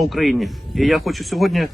Україні! І я хочу сьогодні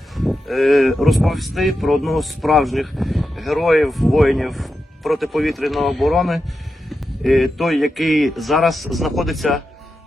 е, розповісти про одного з справжніх героїв, воїнів протиповітряної оборони, е, той, який зараз знаходиться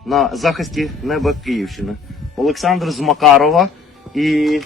на захисті неба Київщини. Олександр з Макарова. І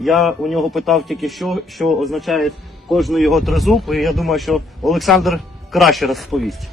я у нього питав тільки що, що означає кожний його тризуб, і я думаю, що Олександр краще розповість.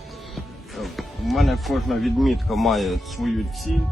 У мене кожна відмітка має свою ціль.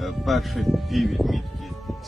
Е, Перші дві відмітки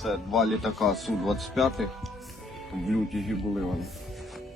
це два літака Су-25, в лютіжі були вони.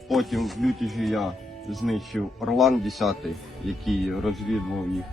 Потім в лютіжі я знищив Орлан 10, який розвідував їх.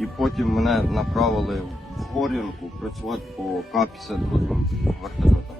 І потім мене направили в Горянку працювати по К-52 вертольотам.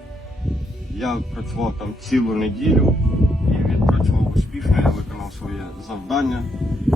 Я працював там цілу неділю і відпрацював успішно. Я виконав своє завдання,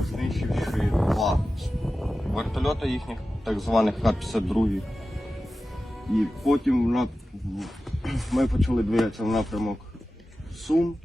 знищивши два вертольота їхніх, так званих Х-52. І потім ми почали двигатися в напрямок Сум.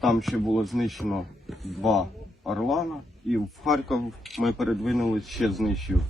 Там ще було знищено два Орлана. І в Харків ми передвинулися, ще знищив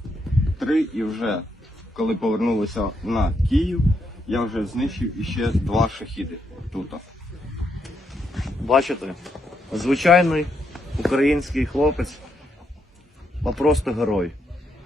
три. І вже коли повернулися на Київ, я вже знищив іще два шахіди тут. Бачите, звичайний український хлопець, а просто герой.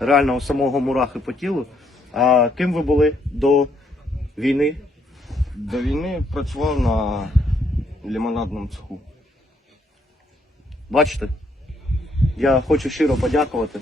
Реально у самого мурахи по тілу. А ким ви були до війни? До війни працював на лимонадному цеху. Бачите? Я хочу щиро подякувати.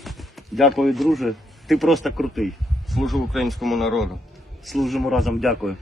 Дякую, друже. Ти просто крутий. Служу українському народу. Служимо разом, дякую.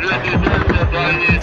Для дальній